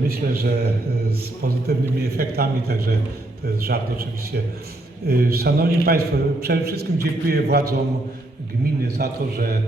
myślę, że e, z pozytywnymi efektami, także to jest żart oczywiście. E, Szanowni Państwo, przede wszystkim dziękuję władzom gminy za to, że e,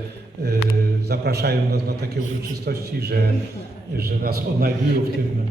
zapraszają nas na takie uroczystości, że, że nas odnajdują w, tym,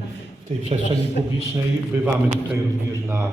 w tej przestrzeni publicznej. Bywamy tutaj również na,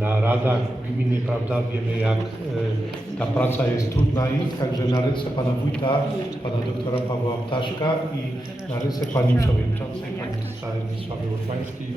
na radach gminy, prawda? Wiemy jak y, ta praca jest trudna i także na ręce pana wójta, pana doktora Pawła Ptaszka i na ręce pani przewodniczącej, pani Stanisławy Urbańskiej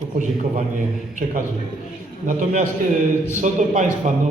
to podziękowanie przekazuję. Natomiast y, co do Państwa, no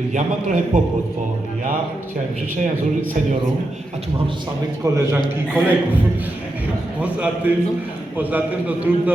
y, ja mam trochę kłopot, bo ja chciałem życzenia złożyć seniorom, a tu mam samych koleżanki i kolegów. Poza tym, poza tym no trudno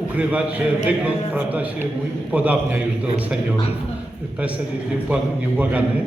ukrywać, że wygląd prawda, się mój upodabnia już do seniorów. PESEL jest nieubła- nieubłagany,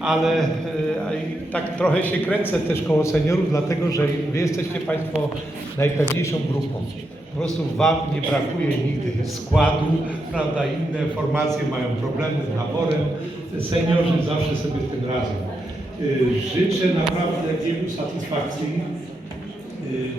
ale e, tak trochę się kręcę też koło seniorów, dlatego że wy jesteście Państwo najpewniejszą grupą. Po prostu Wam nie brakuje nigdy składu, prawda, inne formacje mają problemy z naborem, seniorzy zawsze sobie z tym radzą. Y, Życzę naprawdę wielu satysfakcji y,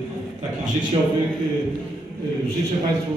takich życiowych. Y, Życzę Państwu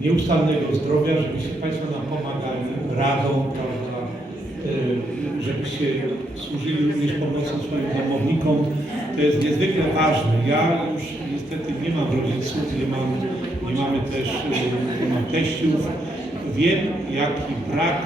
nieustannego zdrowia, żebyście Państwo nam pomagali radą, prawda, y, żebyście służyli również pomocą swoim domownikom. To jest niezwykle ważne. Ja już niestety nie mam rodziców, nie, mam, nie mamy też y, nie mam teściów. Wiem, jaki brak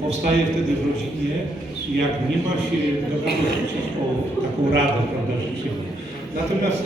powstaje wtedy w rodzinie, jak nie ma się do kogo zwrócić o taką radę, prawda, życzenia. Natomiast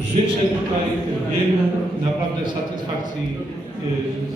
życzę tutaj wielu naprawdę satysfakcji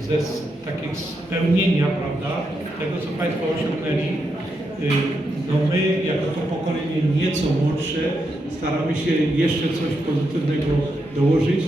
y, ze takiego spełnienia, prawda, tego, co Państwo osiągnęli. Y, No my, jako to pokolenie nieco młodsze, staramy się jeszcze coś pozytywnego dołożyć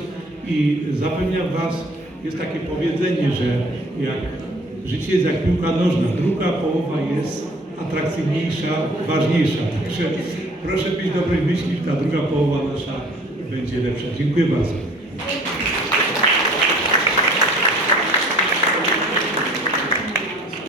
i zapewniam Was, jest takie powiedzenie, że jak życie jest jak piłka nożna, druga połowa jest atrakcyjniejsza, ważniejsza. Także proszę być dobrej myśli, ta druga połowa nasza będzie lepsza. Dziękuję bardzo.